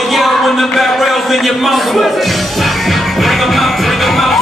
Yell when the barrel's in your mouth. Bring 'em out, bring 'em out.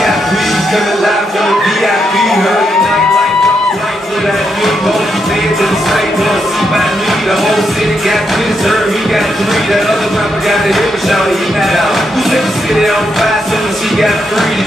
VIP, coming live from the VIP. Heard don't like what I do. Both fans the my. The whole city got this, heard he got three. That other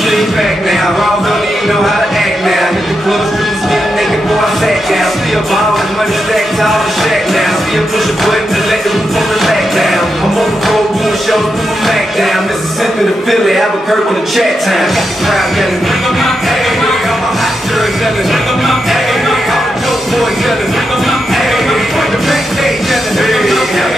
The king back now. Raw don't know how to act now. Hit the club, streets getting naked, boy, I sat down. Still ballin', money stacked tall and shack now. Still push a button to let the roof on the back down. I'm on the road doing shows, my Mac down. Mississippi to Philly, Albuquerque to chat time. Got the crowd yelling, bring 'em out, hey, all my hot yelling, bring 'em out, hey, all the dope boys yelling,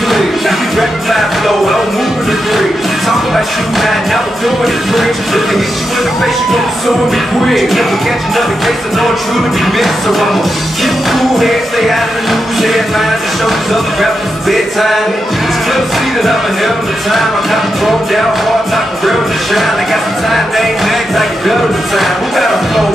clique. We rap my flow, I don't move in the degree. Talk about shooting out, now doing it free. If they hit you in the face, you gon' sue me quick. Never catch another case, I know it's true to be missed, so I'ma keep cool head, stay out of the news headlines, and show these other rappers bedtime. It's clear to see that I'm ahead of the time. I'm not thrown down hard, talking real to shine. I got some time, they ain't next, I get better than time. Who got a flow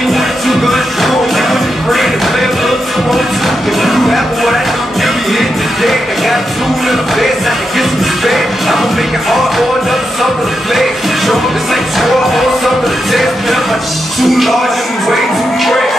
two guns drawn, with your friend and play a little two on. If you happen what I do, you be hitting the. I got in the best, I can get some respect. I'ma make it hard for another song to flex. Show them this ain't score or something to test. Man, like, too large and way too fresh.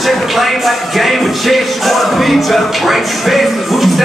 Check the lane like a game of chess. You wanna be better, break your best.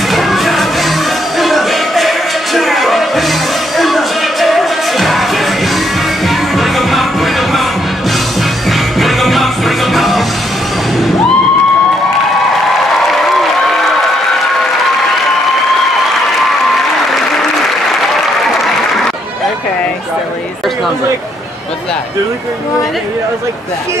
Okay, sillies. First number. What's that? I was like,